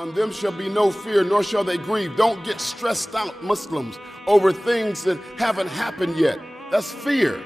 On them shall be no fear, nor shall they grieve. Don't get stressed out, Muslims, over things that haven't happened yet. That's fear.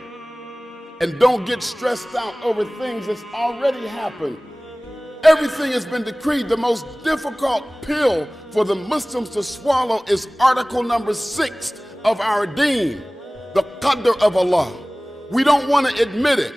And don't get stressed out over things that's already happened. Everything has been decreed. The most difficult pill for the Muslims to swallow is article number six of our deen, the qadr of Allah. We don't want to admit it.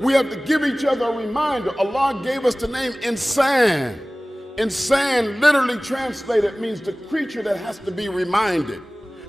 We have to give each other a reminder. Allah gave us the name Insan. Insan, literally translated, means the creature that has to be reminded.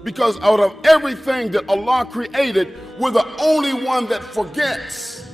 Because out of everything that Allah created, we're the only one that forgets.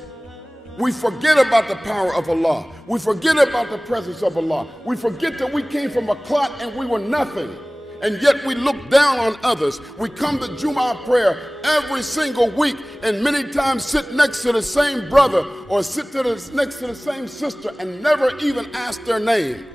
We forget about the power of Allah. We forget about the presence of Allah. We forget that we came from a clot and we were nothing. And yet we look down on others. We come to Jumu'ah prayer every single week and many times sit next to the same brother or sit to the, next to the same sister and never even ask their name.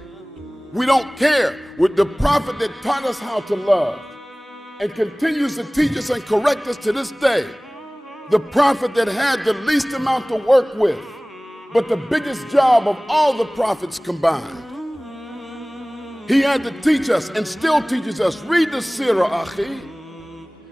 We don't care. With the prophet that taught us how to love and continues to teach us and correct us to this day the prophet that had the least amount to work with, but the biggest job of all the prophets combined. He had to teach us and still teaches us. Read the Sirah, Akhi.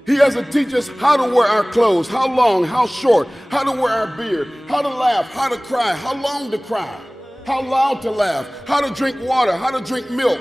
He has to teach us how to wear our clothes, how long, how short, how to wear our beard, how to laugh, how to cry, how long to cry, how loud to laugh, how to drink water, how to drink milk,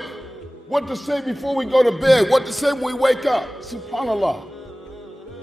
what to say before we go to bed, what to say when we wake up. SubhanAllah.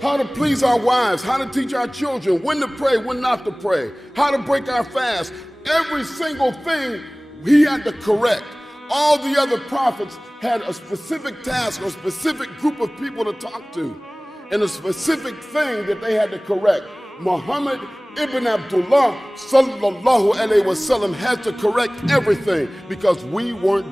How to please our wives, how to teach our children, when to pray, when not to pray, how to break our fast. Every single thing he had to correct. All the other prophets had a specific task or specific group of people to talk to. And a specific thing that they had to correct. Muhammad ibn Abdullah sallallahu alaihi wasallam had to correct everything because we weren't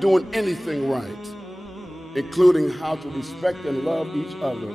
doing anything right, including how to respect and love each other.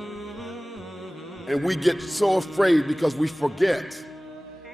And we get so afraid because we forget.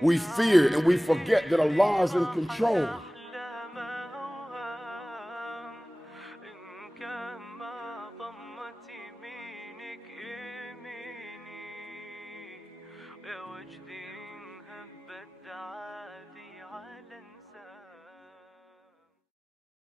We fear and we forget that Allah is in control. يا وجدي